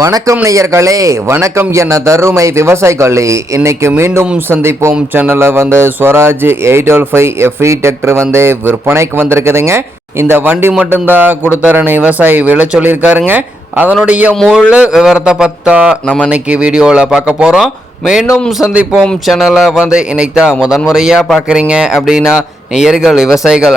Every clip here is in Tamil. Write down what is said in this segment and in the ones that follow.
வணக்கம் நேயர்களே வணக்கம் என்ன தருமை விவசாயிகளே. இன்னைக்கு மீண்டும் சந்திப்போம். சேனலில் வந்து Swaraj eight double five FE tractor வந்து விற்பனைக்கு வந்திருக்குதுங்க. இந்த வண்டி மட்டும்தான் கொடுத்தாருன்னு விவசாயி விலை சொல்லியிருக்காருங்க. அதனுடைய முழு விவரத்தை பார்த்தா நம்ம இன்னைக்கு வீடியோவில் பார்க்க போகிறோம் மீண்டும் சந்திப்போம். சேனலை வந்து இன்னைக்கு தான் முதன்முறையாக பார்க்குறீங்க அப்படின்னா நேயர்கள் விவசாயிகள்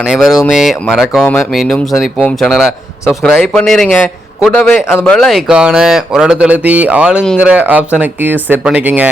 அனைவருமே மறக்காமல் மீண்டும் சந்திப்போம். சேனலை சப்ஸ்கிரைப் பண்ணிடுங்க கூடவே அந்த பெல் ஐக்கான ஒரு இடத்து எழுத்தி ஆளுங்கிற ஆப்ஷனுக்கு செட் பண்ணிக்கோங்க.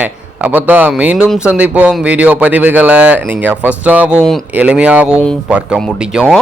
அப்போ தான் மீண்டும் சந்திப்போம். வீடியோ பதிவுகளை நீங்கள் ஃபஸ்ட்டாகவும் எளிமையாகவும் பார்க்க முடியும்.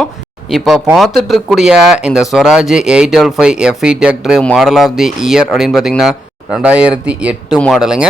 இப்போ பார்த்துட்ருக்கூடிய இந்த Swaraj eight double five FE tractor model of the year அப்படின்னு பார்த்தீங்கன்னா ரெண்டாயிரத்தி எட்டு மாடலுங்க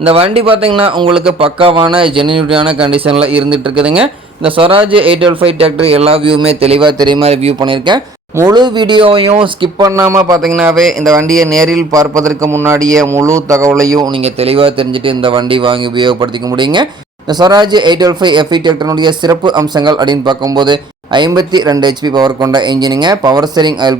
இந்த வண்டி பார்த்தீங்கன்னா உங்களுக்கு பக்காவான ஜென்யூனிட்டியான கண்டிஷனில் இருந்துகிட்டு இருக்குதுங்க இந்த Swaraj eight double five tractor எல்லா வியூவுமே தெளிவாக தெரியுமா ரிவ்யூ பண்ணியிருக்கேன். முழு வீடியோவையும் ஸ்கிப் பண்ணாமல் பார்த்தீங்கன்னாவே இந்த வண்டியை நேரில் பார்ப்பதற்கு முன்னாடியே முழு தகவலையும் நீங்கள் தெளிவாக தெரிஞ்சுட்டு இந்த வண்டி வாங்கி உபயோகப்படுத்திக்க முடியுங்க. இந்த Swaraj eight double five FE டிராக்டருடைய சிறப்பு அம்சங்கள் அப்படின்னு பார்க்கும்போது ஐம்பத்தி ரெண்டு ஹெச்பி பவர் கொண்ட இன்ஜினுங்க பவர் ஸ்டேரிங் ஆயில்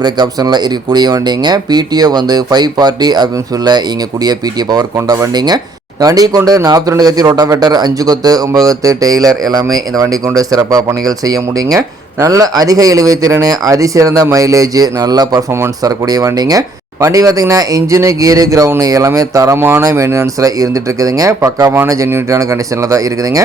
பிரேக் ஆப்ஷனில் இருக்கக்கூடிய வண்டிங்க. பிடிஓ வந்து ஃபைவ் பார்ட்டி அப்படின்னு சொல்ல இயங்கக்கூடிய பிடிஓ பவர் கொண்ட வண்டிங்க. இந்த வண்டியை கொண்டு நாற்பத்தி ரெண்டு கத்தி ரொட்டாவேட்டர் அஞ்சு கொத்து ஒன்பது கொத்து டெய்லர் எல்லாமே இந்த வண்டி கொண்டு சிறப்பாக பணிகள் செய்ய முடியுங்க. நல்ல அதிக இழுவை திறன் அதிசிறந்த மைலேஜ் நல்ல பர்ஃபார்மன்ஸ் தரக்கூடிய வண்டிங்க. வண்டி பார்த்திங்கன்னா இன்ஜினு கீரு கிரவுண்டு எல்லாமே தரமான மெயின்டெனன்ஸில் இருந்துட்டு இருக்குதுங்க. பக்காவான ஜென்யூனிட்டியான கண்டிஷனில் தான் இருக்குதுங்க.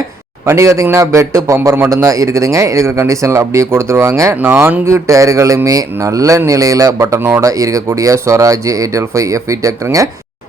வண்டி பார்த்திங்கன்னா பெட்டு பம்பர் மட்டும்தான் இருக்குதுங்க. இருக்கிற கண்டிஷனில் அப்படியே கொடுத்துருவாங்க. நான்கு டயர்களுமே நல்ல நிலையில் பட்டனோட இருக்கக்கூடிய Swaraj eight L five FE டிராக்டருங்க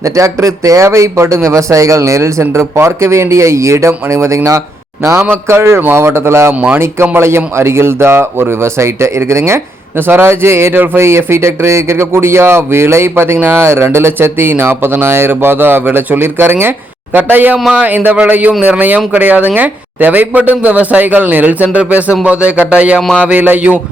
இந்த டிராக்டர் தேவைப்படும் விவசாயிகள் நேரில் சென்று பார்க்க வேண்டிய இடம் பார்த்தீங்கன்னா நாமக்கல் மாவட்டத்தில் மாணிக்கம்பாளையம் அருகில் தான் ஒரு விவசாயிட்ட இருக்குதுங்க. இந்த Swaraj eight double five FE tractor இருக்கக்கூடிய விலை பார்த்தீங்கன்னா ரெண்டு லட்சத்தி நாற்பதனாயிரம் ரூபாய் தான் விலை சொல்லியிருக்காருங்க. கட்டாயமாக இந்த விலையும் நிர்ணயம் கிடையாதுங்க. தேவைப்படும் விவசாயிகள் நெரில் சென்று பேசும்போது கட்டாயமாக விலையும்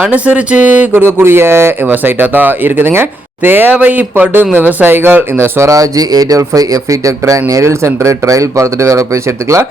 அனுசரித்து கொடுக்கக்கூடிய விவசாயிட்ட தான் இருக்குதுங்க. தேவைப்படும் விவசாயிகள் இந்த ஸ்வராஜ் எயிட் ஃபைவ் எஃப்இ டிராக்டரை நேரில் சென்று ட்ரையல் பார்த்துட்டு வேலை பேசி எடுத்துக்கலாம்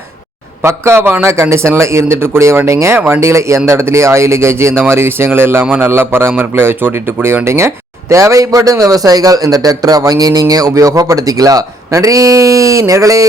பக்காவான கண்டிஷனில் இருந்துட்டு இருக்கக்கூடிய வண்டிங்க. வண்டியில் எந்த இடத்துலையும் ஆயில் கேஜ் இந்த மாதிரி விஷயங்கள் இல்லாமல் நல்லா பராமரிப்பில் வச்சு ஓட்டிட்டு கூடிய வண்டிங்க. தேவைப்படும் விவசாயிகள் இந்த டிராக்டரை வாங்கி நீங்கள் உபயோகப்படுத்திக்கலாம். நன்றி. நேர்களே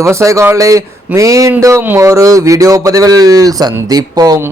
விவசாயிகளை மீண்டும் ஒரு வீடியோ பதிவில் சந்திப்போம்.